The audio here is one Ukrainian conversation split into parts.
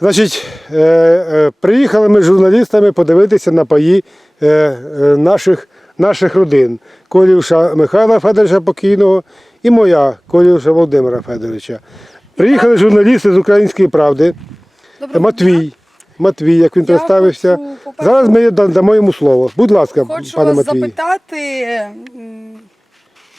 Значить, е, е, приїхали ми з журналістами подивитися на паї е, е, наших, наших родин. Колівша Михайла Федоровича покійного і моя Колівша Володимира Федоровича. Приїхали журналісти з Української правди. Доброго Матвій. Матвій, як він Я представився. хочу, Зараз ми дамо йому слово. Будь ласка, Хочу пане вас Матвій. запитати,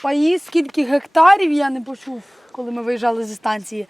паї, скільки гектарів я не почув, коли ми виїжджали зі станції.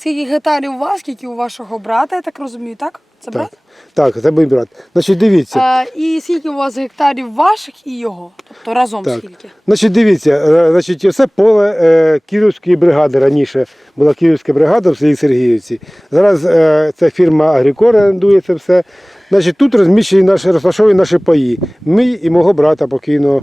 Скільки гектарів у вас, скільки у вашого брата, я так розумію, так? Це брат? Так, так, це мій брат. Значить, дивіться. Е, і скільки у вас гектарів ваших і його? Тобто разом Так. скільки? Значить, дивіться, е, значить, це поле е, Київської бригади. Раніше була Київська бригада в селі Сергіївці. Зараз е, ця фірма Агрікор орендує це все. Значить, тут розміщені наші розташовані наші паї. Мій і мого брата покійного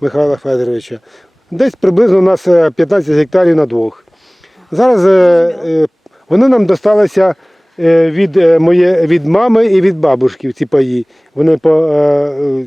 Михайла Федоровича. Десь приблизно у нас е, 15 гектарів на двох. Зараз е, е, вони нам досталися е, від, е, моє, від мами і від бабушки ці паї. Вони по е, е,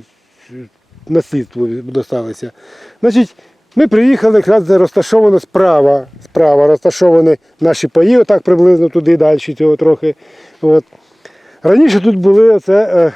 наслідству досталися. Значить, ми приїхали, якраз розташовано справа, справа розташовані наші паї, отак приблизно туди далі цього трохи. От. Раніше тут були оце, е,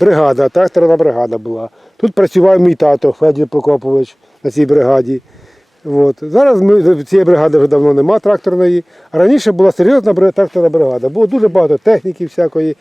бригада, тракторна бригада була. Тут працював мій тато Федір Прокопович на цій бригаді. От. Зараз ми, цієї бригади вже давно немає тракторної. А раніше була серйозна тракторна бригада. Було дуже багато техніки всякої.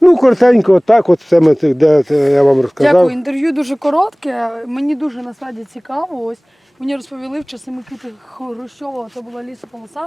Ну, коротенько, так, от все ми це- де я вам розказав. Дякую, інтерв'ю дуже коротке. Мені дуже насправді цікаво. Ось мені розповіли в часи Микити Хрущова, це була лісополоса.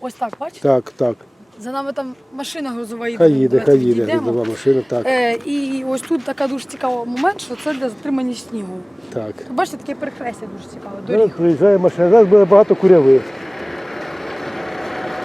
Ось так, бачите? Так, так. За нами там машина грузова їде. Хай їде, Давайте хай їде грузова машина, так. Е, і ось тут така дуже цікава момент, що це для затримання снігу. так. Бачите, таке перехрестя дуже цікаве. Зараз Доріг. приїжджає машина, зараз буде багато курявих.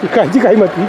Тікай, тікай, Матвій.